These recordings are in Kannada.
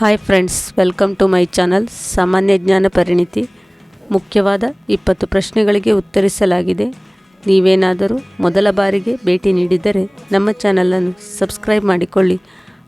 Hi friends welcome to my channel ಸಾಮಾನ್ಯ ಜ್ಞಾನ ಪರಿಣಿತಿ ಮುಖ್ಯವಾದ ಇಪ್ಪತ್ತು ಪ್ರಶ್ನೆಗಳಿಗೆ ಉತ್ತರಿಸಲಾಗಿದೆ. ನೀವೇನಾದರೂ ಮೊದಲ ಬಾರಿಗೆ ಭೇಟಿ ನೀಡಿದರೆ ನಮ್ಮ ಚಾನಲನ್ನು ಸಬ್ಸ್ಕ್ರೈಬ್ ಮಾಡಿಕೊಳ್ಳಿ.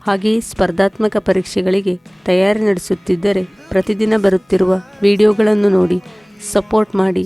ಹಾಗೆಯೇ ಸ್ಪರ್ಧಾತ್ಮಕ ಪರೀಕ್ಷೆಗಳಿಗೆ ತಯಾರಿ ನಡೆಸುತ್ತಿದ್ದರೆ ಪ್ರತಿದಿನ ಬರುತ್ತಿರುವ ವಿಡಿಯೋಗಳನ್ನು ನೋಡಿ ಸಪೋರ್ಟ್ ಮಾಡಿ.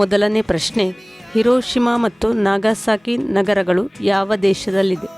ಮೊದಲನೇ ಪ್ರಶ್ನೆ ಹಿರೋಶಿಮಾ ಮತ್ತು ನಾಗಾಸಾಕಿ ನಗರಗಳು ಯಾವ ದೇಶದಲ್ಲಿದೆ?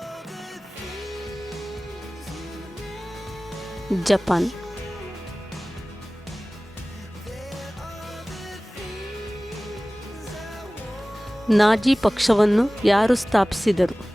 ಜಪಾನ್. ನಾಜಿ ಪಕ್ಷವನ್ನು ಯಾರು ಸ್ಥಾಪಿಸಿದರು?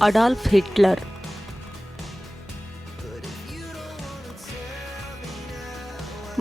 Adolf Hitler.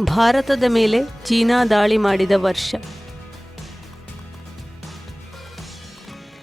ಭಾರತದ ಮೇಲೆ ಚೀನಾ ದಾಳಿ ಮಾಡಿದ ವರ್ಷ.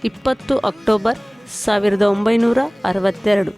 ಇಪ್ಪತ್ತು ಅಕ್ಟೋಬರ್ ಸಾವಿರದ ಒಂಬೈನೂರ ಅರವತ್ತೆರಡು.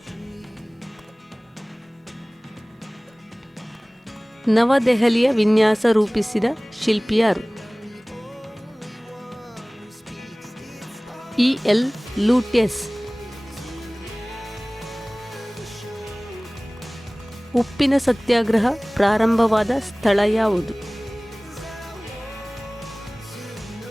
ನವದೆಹಲಿಯ ವಿನ್ಯಾಸ ರೂಪಿಸಿದ ಶಿಲ್ಪಿಯಾರು. ಇ ಎಲ್ ಲೂಟ್ಯಸ್ ಉಪ್ಪಿನ ಸತ್ಯಾಗ್ರಹ ಪ್ರಾರಂಭವಾದ ಸ್ಥಳ ಯಾವುದು?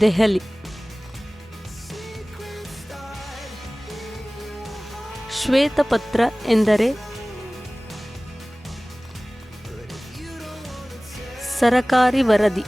ದೆಹಲಿ. ಶ್ವೇತಪತ್ರ ಎಂದರೆ ಸರಕಾರಿ ವರದಿ.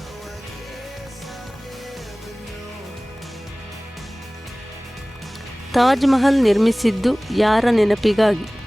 ತಾಜ್ ಮಹಲ್ ನಿರ್ಮಿಸಿದ್ದು ಯಾರ ನೆನಪಿಗಾಗಿ?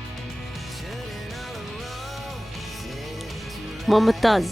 ಮಮತಾಜ್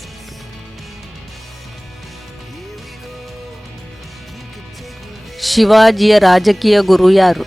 ಶಿವಾಜಿಯ ರಾಜಕೀಯ ಗುರು ಯಾರು?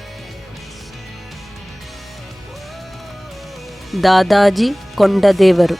ದಾದಾಜಿ ಕೊಂಡದೇವರು.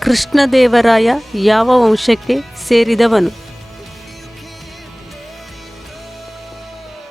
ಕೃಷ್ಣದೇವರಾಯ ಯಾವ ವಂಶಕ್ಕೆ ಸೇರಿದವನು?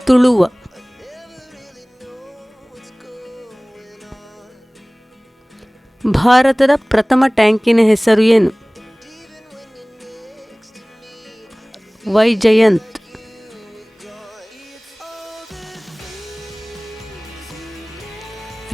ತುಳುವ. ಭಾರತದ ಪ್ರಥಮ ಟ್ಯಾಂಕಿನ ಹೆಸರು ಏನು? ವೈಜಯಂತ್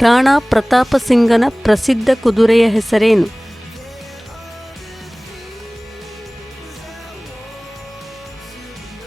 ರಾಣಾ ಪ್ರತಾಪ ಸಿಂಗನ ಪ್ರಸಿದ್ಧ ಕುದುರೆಯ ಹೆಸರೇನು?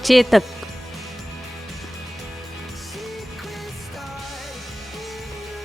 ಚೇತಕ್.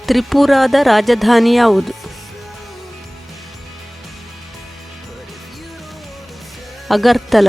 ತ್ರಿಪುರಾದ ರಾಜಧಾನಿ ಯಾವುದು? ಅಗರ್ತಲ.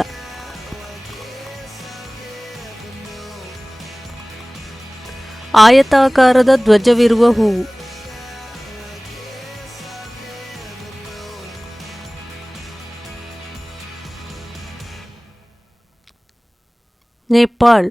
ಆಯತಾಕಾರದ ಧ್ವಜವಿರುವ ಹೂವು. ನೇಪಾಳ್.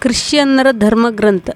ಕ್ರಿಶ್ಚಿಯನ್ನರ ಧರ್ಮಗ್ರಂಥ.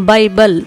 ಬೈಬಲ್.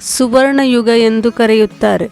ಸುವರ್ಣಯುಗ ಎಂದು ಕರೆಯುತ್ತಾರೆ.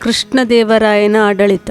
ಕೃಷ್ಣದೇವರಾಯನ ಆಡಳಿತ.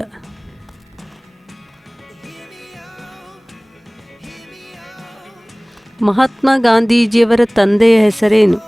ಮಹಾತ್ಮ ಗಾಂಧೀಜಿಯವರ ತಂದೆಯ ಹೆಸರೇನು?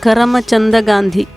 ಕರಮಚಂದ ಗಾಂಧಿ.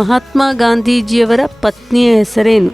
ಮಹಾತ್ಮ ಗಾಂಧೀಜಿಯವರ ಪತ್ನಿಯ ಹೆಸರೇನು?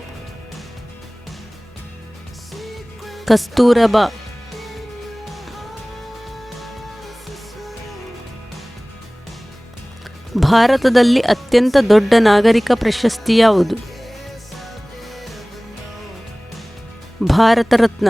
ಕಸ್ತೂರಬಾ. ಭಾರತದಲ್ಲಿ ಅತ್ಯಂತ ದೊಡ್ಡ ನಾಗರಿಕ ಪ್ರಶಸ್ತಿ ಯಾವುದು? ಭಾರತ ರತ್ನ.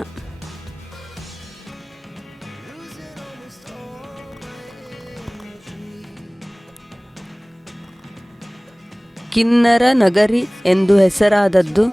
ಕಿನ್ನರ ನಗರಿ ಎಂದು ಹೆಸರಾದದ್ದು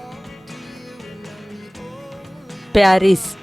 ಪ್ಯಾರಿಸ್.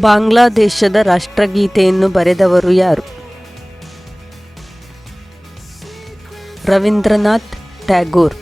ಬಾಂಗ್ಲಾದೇಶದ ರಾಷ್ಟ್ರಗೀತೆಯನ್ನು ಬರೆದವರು ಯಾರು? ರವೀಂದ್ರನಾಥ್ ಟ್ಯಾಗೋರ್.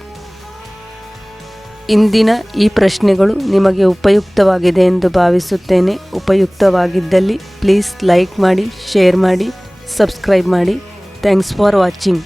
ಇಂದಿನ ಈ ಪ್ರಶ್ನೆಗಳು ನಿಮಗೆ ಉಪಯುಕ್ತವಾಗಿದೆ ಎಂದು ಭಾವಿಸುತ್ತೇನೆ. ಉಪಯುಕ್ತವಾಗಿದ್ದಲ್ಲಿ ಪ್ಲೀಸ್ ಲೈಕ್ ಮಾಡಿ ಶೇರ್ ಮಾಡಿ ಸಬ್ಸ್ಕ್ರೈಬ್ ಮಾಡಿ. Thanks for watching